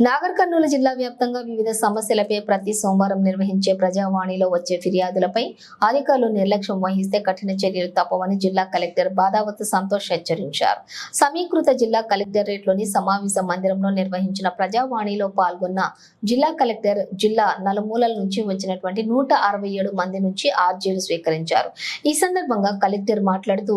నాగర్ కర్నూలు జిల్లా వ్యాప్తంగా వివిధ సమస్యలపై ప్రతి సోమవారం నిర్వహించే ప్రజావాణిలో వచ్చే ఫిర్యాదులపై అధికారులు నిర్లక్ష్యం వహిస్తే కఠిన చర్యలు తప్పవని జిల్లా కలెక్టర్ బాదావత్ సంతోష్ హెచ్చరించారు. సమీకృత జిల్లా కలెక్టరేట్లోని సమావేశ మందిరంలో నిర్వహించిన ప్రజావాణిలో పాల్గొన్న జిల్లా కలెక్టర్ జిల్లా నలుమూలల నుంచి వచ్చినటువంటి నూట అరవై ఏడు మంది నుంచి ఆర్జీలు స్వీకరించారు. ఈ సందర్భంగా కలెక్టర్ మాట్లాడుతూ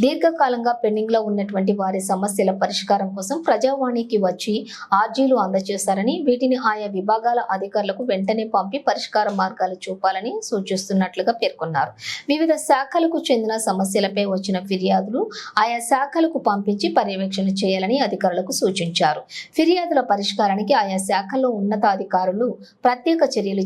దీర్ఘకాలంగా పెండింగ్లో ఉన్నటువంటి వారి సమస్యల పరిష్కారం కోసం ప్రజావాణికి వచ్చి ఆర్జీలు చేశారని వీటిని ఆయా విభాగాల అధికారులకు వెంటనే పంపి పరిష్కార మార్గాలు చూపాలని సూచిస్తున్నట్లుగా పేర్కొన్నారు. వివిధ శాఖలకు చెందిన సమస్యలపై వచ్చిన ఫిర్యాదులు ఆయా శాఖలకు పంపించి పర్యవేక్షణ చేయాలని అధికారులకు సూచించారు. ఫిర్యాదుల పరిష్కారానికి ఆయా శాఖల్లో ఉన్నతాధికారులు ప్రత్యేక చర్యలు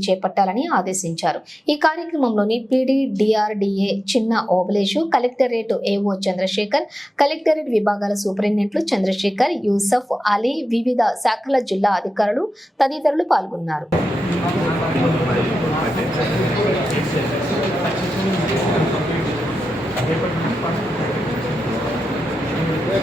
చేపట్టాలని ఆదేశించారు. ఈ కార్యక్రమంలోని PD DRDA Chinna Obulesu collectorate AO Chandrasekhar collectorate విభాగాల సూపరింటెండెంట్లు చంద్రశేఖర్ యూసఫ్ అలీ వివిధ శాఖల జిల్లా అధికారులు తదితరులు పాల్గొన్నారు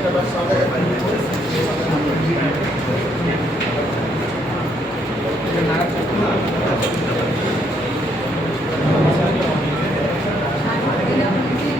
Gracias.